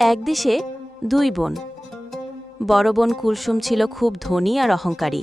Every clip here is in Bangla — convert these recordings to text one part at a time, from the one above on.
এক দেশে দুই বোন। বড় বোন কুলসুম ছিল খুব ধনী আর অহংকারী।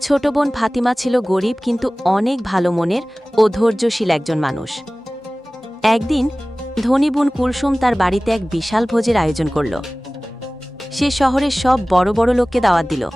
ছোট বোন ফাতিমা ছিল গরিব কিন্তু অনেক ভালো মনের ও ধৈর্যশীল একজন মানুষ। একদিন ধনী বোন কুলসুম তার বাড়িতে এক বিশাল ভোজের আয়োজন করল। সে শহরের সব বড় বড় লোককে দাওয়াত দিল।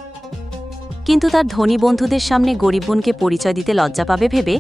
কিন্তু তার ধনী বন্ধুদের সামনে গরিব বোনকে পরিচয় দিতে লজ্জা পাবে ভেবে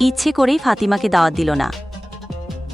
ইচ্ছে করেই ফাতিমাকে দাওয়াত দিল না।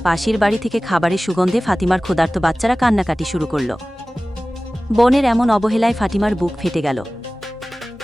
পাশের বাড়ি থেকে খাবারের সুগন্ধে ফাতিমার ক্ষুধার্ত বাচ্চারা কান্নাকাটি শুরু করল। বনের এমন অবহেলায় ফাতিমার বুক ফেটে গেল।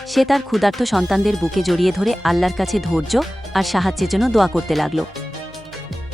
সে তার ক্ষুধার্ত সন্তানদের বুকে জড়িয়ে ধরে আল্লাহর কাছে ধৈর্য আর সাহায্যের জন্য দোয়া করতে লাগল।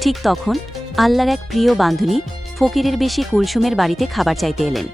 ঠিক তখন আল্লাহর এক প্রিয় বান্ধনী ফকিরের বেশি কুলসুমের বাড়িতে খাবার চাইতে এলেন।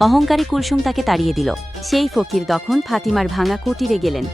অহংকারী কুলসুম তাকে তাড়িয়ে দিল। সেই ফকির তখন ফাতিমার ভাঙা কুটিরে গেলেন।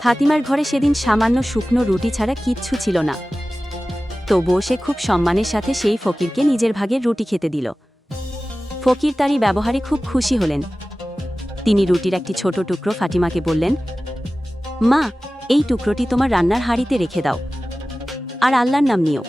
ফাতিমার ঘরে সেদিন সামান্য শুকনো রুটি ছাড়া কিচ্ছু ছিল না। তবুও সে খুব সম্মানের সাথে সেই ফকিরকে নিজের ভাগের রুটি খেতে দিল। ফকির তারই ব্যবহারে খুব খুশি হলেন। তিনি রুটির একটি ছোট টুকরো ফাতিমাকে বললেন, মা, এই টুকরোটি তোমার রান্নার হাঁড়িতে রেখে দাও। আর আল্লাহর নাম নিও।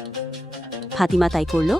ফাতিমা তাই করল।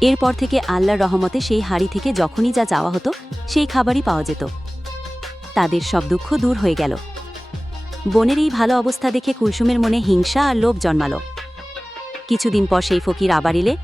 এরপর থেকে আল্লাহর রহমতে সেই হাঁড়ি থেকে যখনই যা যাওয়া হতো, সেই খাবারই পাওয়া যেত। তাদের সব দুঃখ দূর হয়ে গেল। বোনের এই ভালো অবস্থা দেখে কুলসুমের মনে হিংসা আর লোভ জন্মালো। কিছুদিন পর সেই ফকির আবার এলে।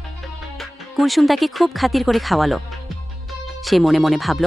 কুলসুম তাকে খুব খাতির করে খাওয়ালো। সে মনে মনে ভাবল,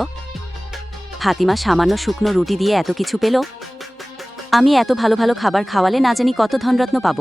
ফাতিমা সামান্য শুকনো রুটি দিয়ে এত কিছু পেল? আমি এত ভালো ভালো খাবার খাওয়ালে না জানি কত ধনরত্ন পাব?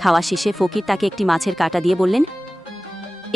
খাওয়া শেষে ফকির তাকে একটি মাছের কাটা দিয়ে বললেন,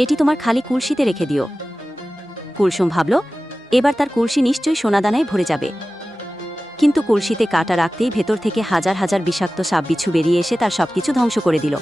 এটি তোমার খালি কুলসিতে রেখে দিও। কুলসুম ভাবল, এবার তার কুলসি নিশ্চয়ই সোনাদানায় ভরে যাবে। কিন্তু কুলসিতে কাটা রাখতেই ভেতর থেকে হাজার হাজার বিষাক্ত সাপবিছু বেরিয়ে এসে তার সবকিছু ধ্বংস করে দিল।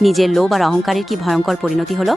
নিজের লোভ আর অহংকারের কি ভয়ঙ্কর পরিণতি হল?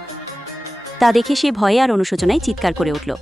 তা দেখে সে ভয়ে আর অনুশোচনায় চিৎকার করে উঠল।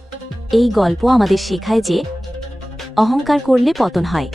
এই গল্প আমাদের শেখায় যে, অহংকার করলে পতন হয়,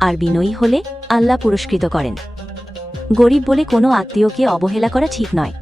আর বিনয়ী হলে আল্লাহ পুরস্কৃত করেন। গরিব বলে কোনো আত্মীয়কে অবহেলা করা ঠিক নয়।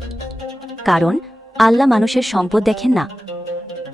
কারণ আল্লাহ মানুষের সম্পদ দেখেন না,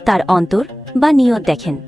তার অন্তর বা নিয়ত দেখেন।